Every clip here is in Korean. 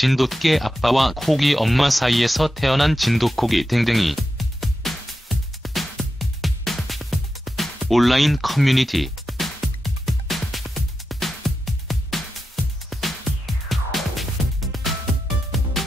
진돗개 아빠와 코기 엄마 사이에서 태어난 진도코기 댕댕이 온라인 커뮤니티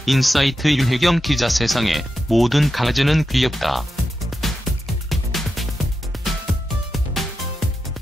인사이트 윤혜경 기자 세상에 모든 강아지는 귀엽다.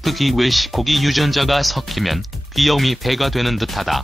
특히 웰시코기 유전자가 섞이면 귀여움이 배가 되는 듯하다.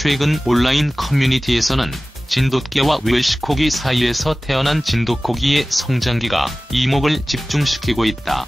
최근 온라인 커뮤니티에서는 진돗개와 외식고기 사이에서 태어난 진돗고기의 성장기가 이목을 집중시키고 있다.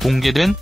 공개된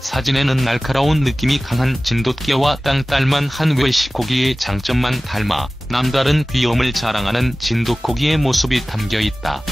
사진에는 날카로운 느낌이 강한 진돗개와 땅딸만 한 외식고기의 장점만 닮아 남다른 귀여움을 자랑하는 진돗고기의 모습이 담겨 있다.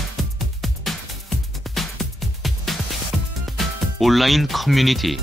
온라인 커뮤니티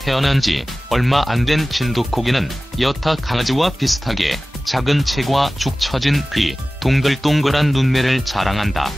태어난 지 얼마 안 된 진돗고기는 여타 강아지와 비슷하게 작은 체과 축 처진 귀, 동글동글한 눈매를 자랑한다.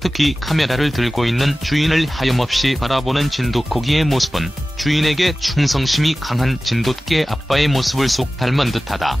특히 카메라를 들고 있는 주인을 하염없이 바라보는 진돗고기의 모습은 주인에게 충성심이 강한 진돗개 아빠의 모습을 속 닮은 듯하다.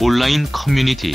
온라인 커뮤니티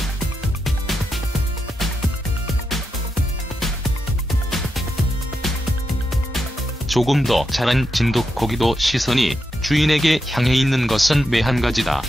조금 더 자란 진돗고기도 시선이 주인에게 향해 있는 것은 매한 가지다.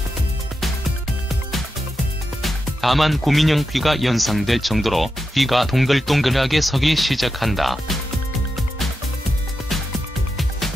다만 고민형 귀가 연상될 정도로 귀가 동글동글하게 서기 시작한다.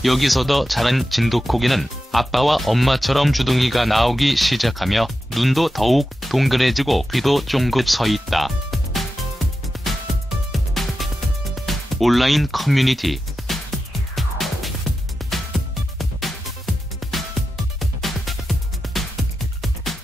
여기서도 자란 진돗고기는 아빠와 엄마처럼 주둥이가 나오기 시작하며 눈도 더욱 동그래지고 귀도 쫑긋 서 있다. 온라인 커뮤니티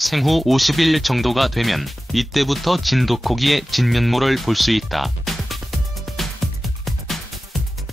생후 50일 정도가 되면 이때부터 진돗고기의 진면모를 볼 수 있다.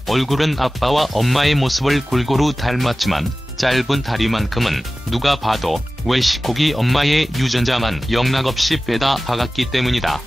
얼굴은 아빠와 엄마의 모습을 골고루 닮았지만 짧은 다리만큼은 누가 봐도 외식고기 엄마의 유전자만 영락없이 빼다 박았기 때문이다.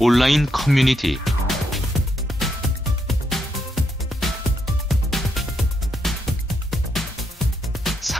온라인 커뮤니티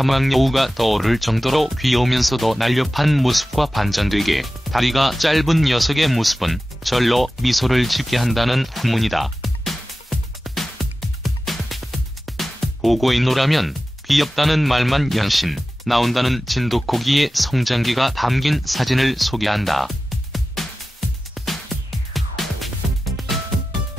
사막여우가 떠오를 정도로 귀여우면서도 날렵한 모습과 반전되게 다리가 짧은 녀석의 모습은 절로 미소를 짓게 한다는 후문이다. 보고 있노라면 귀엽다는 말만 연신 나온다는 진돗고기의 성장기가 담긴 사진을 소개한다.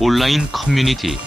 온라인 커뮤니티